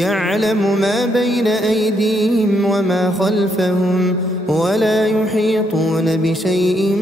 يعلم ما بين أيديهم وما خلفهم ولا يحيطون بشيء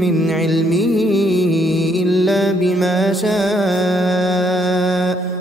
من علمه إلا بما شاء.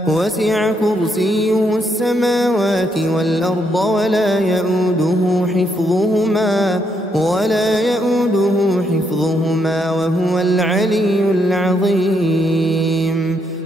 وسع كرسيه السماوات والأرض ولا يؤوده حفظهما ولا يؤوده حفظهما وهو العلي العظيم.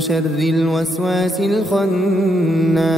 شر الوسواس الخناس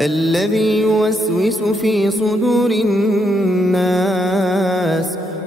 الذي يوسوس في صدور الناس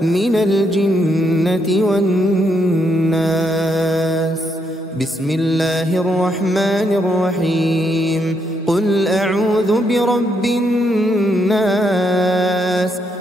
من الجنة والناس. بسم الله الرحمن الرحيم. قل أعوذ برب الناس.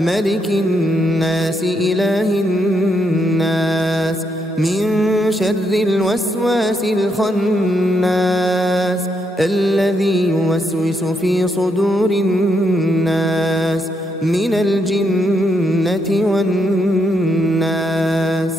ملك الناس إله الناس. من شر الوسواس الخناس. الذي يوسوس في صدور الناس. من الجنة والناس.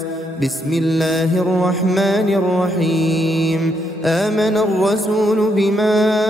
بسم الله الرحمن الرحيم. آمن الرسول بما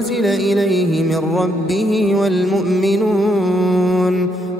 أنزل إليه من ربه والمؤمنون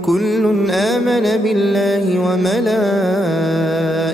كل آمن بالله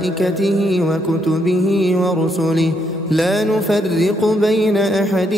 وملائكته وكتبه ورسله. لا نفرق بين أحد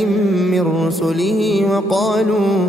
من رسله وقالوا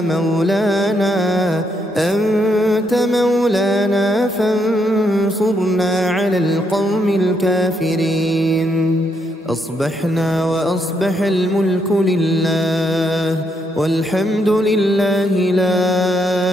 مولانا أنت مولانا فانصرنا على القوم الكافرين. أصبحنا وأصبح الملك لله والحمد لله لا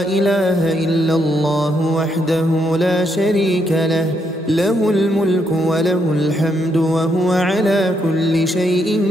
إله إلا الله وحده لا شريك له. له الملك وله الحمد وهو على كل شيء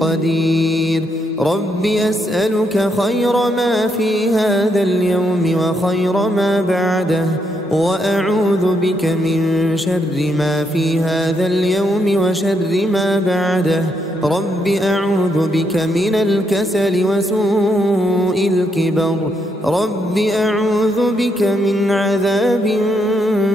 قدير. رب أسألك خير ما في هذا اليوم وخير ما بعده. وأعوذ بك من شر ما في هذا اليوم وشر ما بعده. رب أعوذ بك من الكسل وسوء الكبر. رب أعوذ بك من عذاب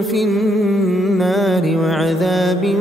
في النار وعذاب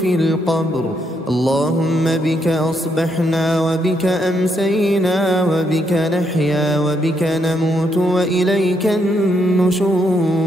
في القبر. اللهم بك أصبحنا وبك أمسينا وبك نحيا وبك نموت وإليك النشور.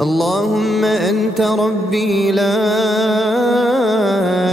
اللهم أنت ربي لا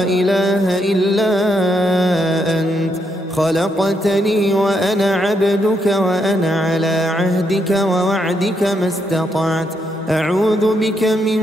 إله إلا أنت. خلقتني وأنا عبدك وأنا على عهدك ووعدك ما استطعت. أعوذ بك من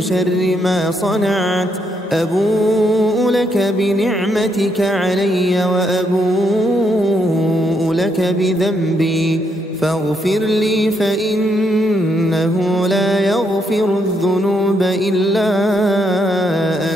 شر ما صنعت. أبوء لك بنعمتك علي وأبوء لك بذنبي فاغفر لي فإنه لا يغفر الذنوب إلا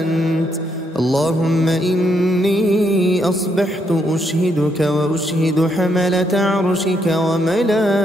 أنت. اللهم إني أصبحت أشهدك وأشهد حملة عرشك وملائكتك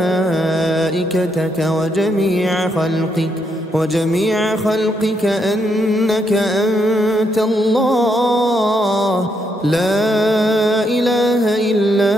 وجميع خلقك. وجميع خلقك أنك أنت الله. لا إله إلا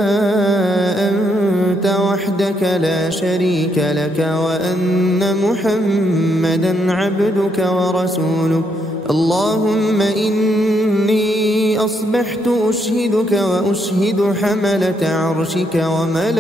أنت وحدك لا شريك لك وأن محمدا عبدك ورسولك. اللهم إني أصبحت أشهدك وأشهد حملة عرشك وملائكتك.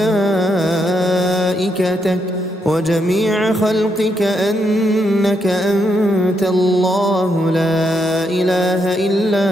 وجميع خلقك أنك أنت الله لا إله إلا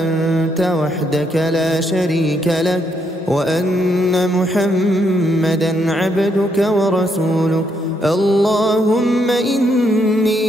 أنت وحدك لا شريك لك وأن محمدا عبدك ورسولك اللهم إني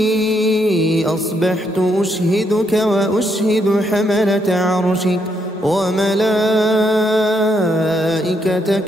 أصبحت أشهدك وأشهد حملة عرشك وملائكتك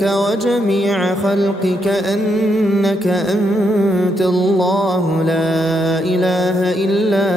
وجميع خلقك أنك أنت الله. لا إله إلا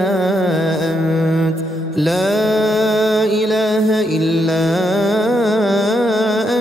أنت. لا إله إلا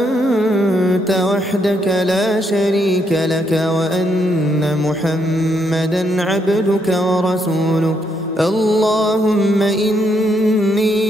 أنت. وحدك لا شريك لك وأن محمدا عبدك ورسولك. اللهم إني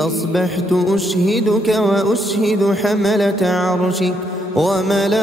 أصبحت أشهدك وأشهد حملة عرشك وملائكتك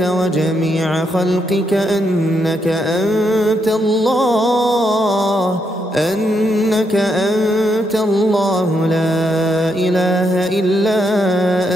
وجميع خلقك أنك أنت الله أنك أنت الله. لا إله إلا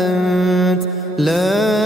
أنت. لا إله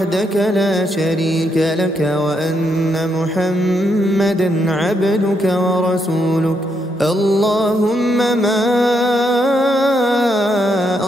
وحدك لا شريك لك وأن محمدا عبدك ورسولك. اللهم ما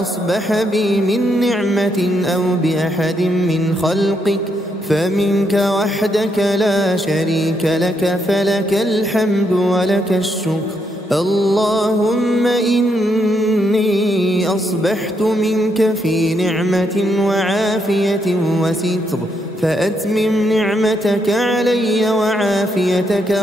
أصبح بي من نعمة أو بأحد من خلقك. فمنك وحدك لا شريك لك فلك الحمد ولك الشكر. اللهم إني أصبحت منك في نعمة وعافية وستر فأتمم نعمتك علي وعافيتك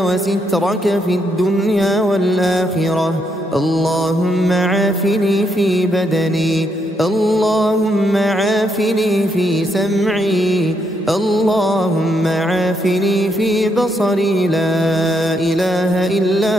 وسترك في الدنيا والآخرة. اللهم عافني في بدني اللهم عافني في سمعي. اللهم عافني في بصري لا إله إلا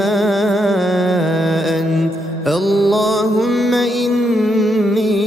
أنت. اللهم إني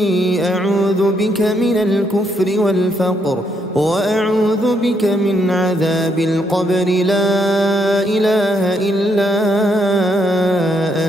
أعوذ بك من الكفر والفقر وأعوذ بك من عذاب القبر لا إله إلا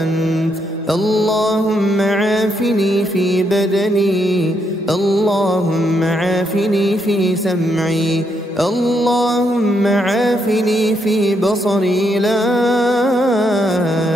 أنت. اللهم عافني في بدني اللهم عافني في سمعي. اللهم عافني في بصري. لا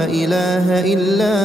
إله إلا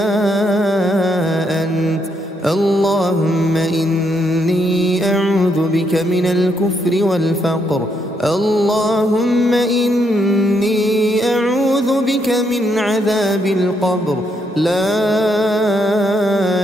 أنت. اللهم إني أعوذ بك من الكفر والفقر. اللهم إني أعوذ بك من عذاب القبر. لا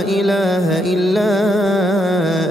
إله إلا أنت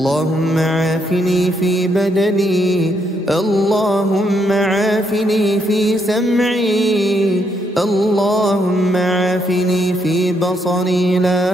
اللهم عافني في بدني اللهم عافني في سمعي اللهم عافني في بصري. لا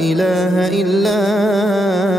إله إلا أنت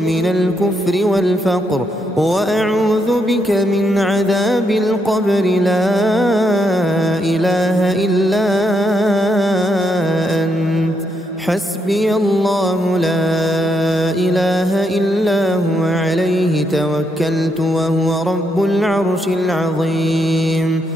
من الكفر والفقر وأعوذ بك من عذاب القبر. لا إله إلا أنت. حسبي الله. لا إله إلا هو. عليه توكلت وهو رب العرش العظيم.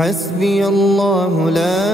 حسبي الله لا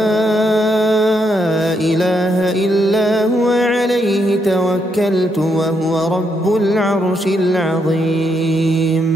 إله إلا هو عليه توكلت وهو رب العرش العظيم.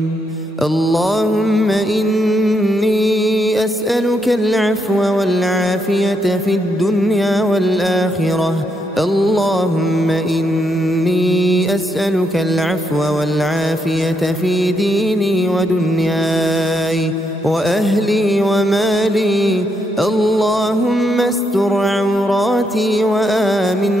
اللهم إني أسألك العفو والعافية في الدنيا والآخرة. اللهم إني أسألك العفو والعافية في ديني ودنياي. وأهلي ومالي اللهم استر عوراتي وآمن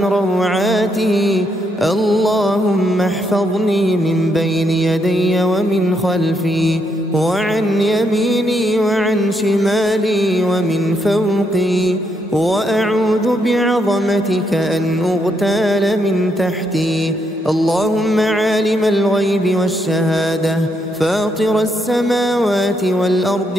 روعاتي اللهم احفظني من بين يدي ومن خلفي وعن يميني وعن شمالي ومن فوقي وأعوذ بعظمتك أن أغتال من تحتي. اللهم عالم الغيب والشهادة فاطر السماوات والأرض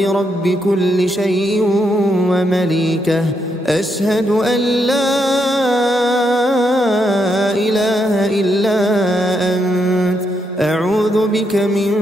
رب كل شيء ومليكه. أشهد أن لا إله إلا أنت. أعوذ بك من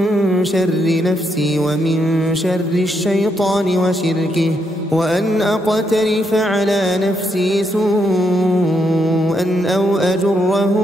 شر نفسي ومن شر الشيطان وشركه. وأن أقترف على نفسي سوءا أو أجره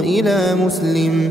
إلى مسلم.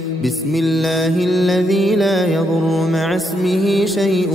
بسم الله الذي لا يضر مع اسمه شيء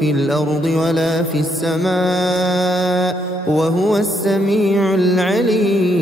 في الأرض ولا في السماء وهو السميع العليم.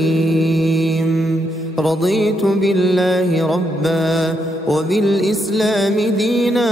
رضيت بالله ربا وبالإسلام دينا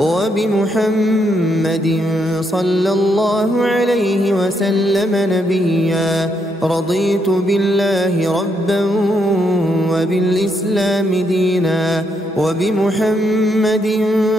وبمحمد صلى الله عليه وسلم نبيا. رضيت بالله ربا وبالإسلام دينا. وبمحمد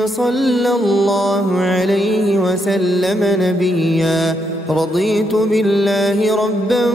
صلى الله عليه وسلم نبيا. رضيت بالله ربا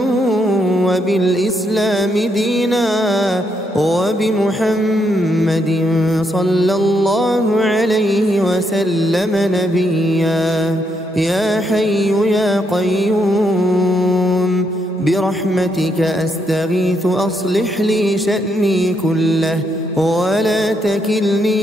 وبالإسلام دينا وبمحمد صلى الله عليه وسلم نبيا. يا حي يا قيوم برحمتك أستغيث أصلح لي شأني كله ولا تكلني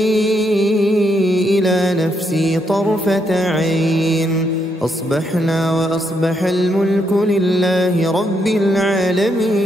إلى نفسي طرفة عين. أصبحنا وأصبح الملك لله رب العالمين.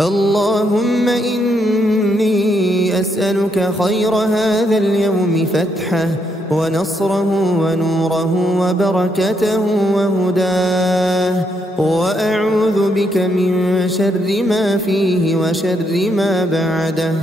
اللهم إني أسألك خير هذا اليوم فتحه ونصره ونوره وبركته وهداه. وأعوذ بك من شر ما فيه وشر ما بعده.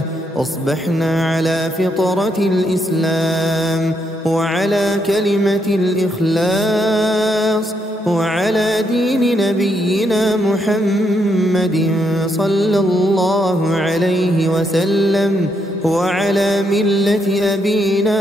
أصبحنا على فطرة الإسلام وعلى كلمة الإخلاص وعلى دين نبينا محمد صلى الله عليه وسلم وعلى ملة أبينا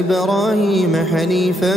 إبراهيم حنيفا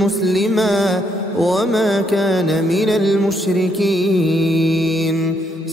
مسلما وما كان من المشركين.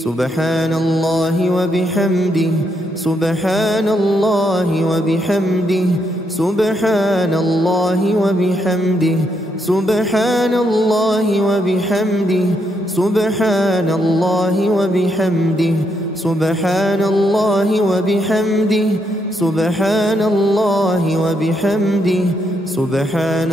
سبحان الله وبحمده سبحان الله وبحمده سبحان الله وبحمده سبحان الله وبحمده سبحان الله وبحمده سبحان الله وبحمده سبحان الله وبحمده سبحان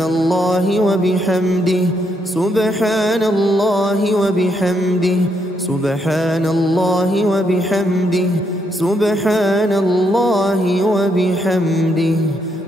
الله وبحمده سبحان الله وبحمده سبحان الله وبحمده سبحان الله وبحمده.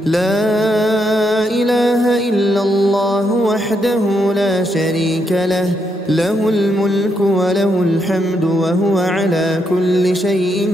لا إله إلا الله وحده لا شريك له له الملك وله الحمد وهو على كل شيء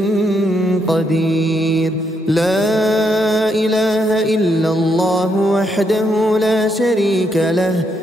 قدير. لا إله إلا الله وحده لا شريك له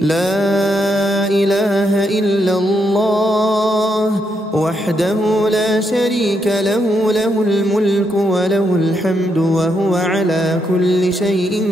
لا إله إلا الله وحده لا شريك له له الملك وله الحمد وهو على كل شيء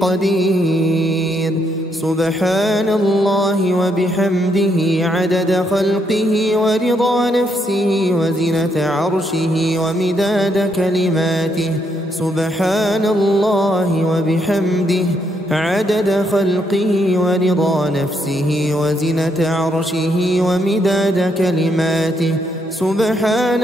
قدير. سبحان الله وبحمده عدد خلقه ورضا نفسه وزنة عرشه ومداد كلماته. سبحان الله وبحمده عدد خلقه ورضا نفسه وزنة عرشه ومداد كلماته. سبحان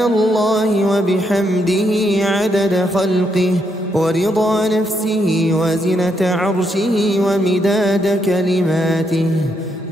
الله وبحمده عدد خلقه ورضا نفسه وزنة عرشه ومداد كلماته.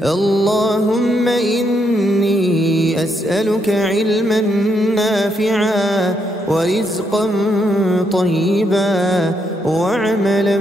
اللهم إني أسألك علما نافعا ورزقا طيبا وعملا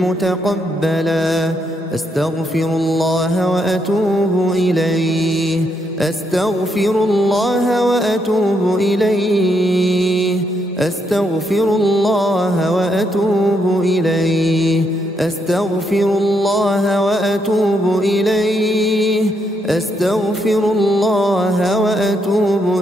متقبلا أستغفر الله وأتوب إليه أستغفر الله وأتوب إليه أستغفر الله وأتوب إليه أستغفر الله وأتوب إليه أستغفر الله وأتوب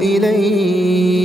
إليه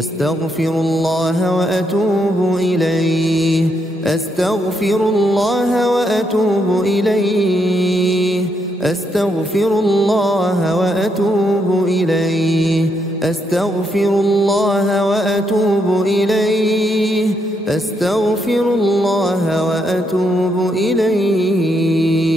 أستغفر الله وأتوب إليه. أستغفر الله وأتوب إليه. أستغفر الله وأتوب إليه. أستغفر الله وأتوب إليه. أستغفر الله وأتوب إليه.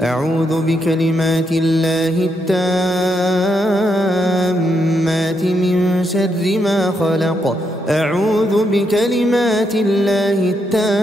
أعوذ بكلمات الله التامات من شر ما خلق. أعوذ بكلمات الله التامات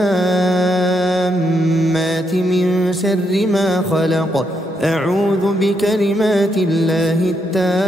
من شر ما خلق. أعوذ بكلمات الله التامات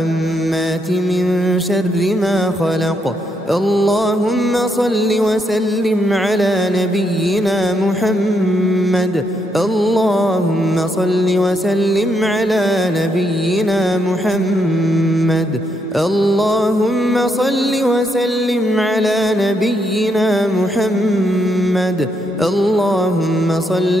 من شر ما خلق. اللهم صل وسلم على نبينا محمد. اللهم صل وسلم على نبينا محمد. اللهم صل وسلم على نبينا محمد. اللهم صل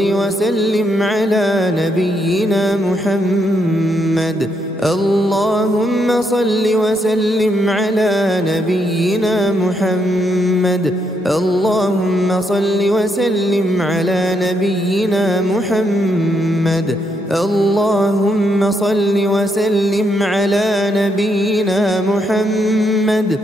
وسلم على نبينا محمد. اللهم صل وسلم على نبينا محمد. اللهم صل وسلم على نبينا محمد. اللهم صل وسلم على نبينا محمد.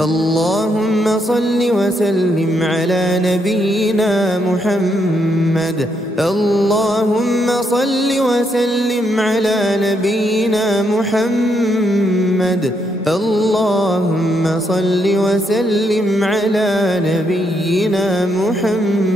اللهم صل وسلم على نبينا محمد. اللهم صل وسلم على نبينا محمد. اللهم صل وسلم على نبينا محمد.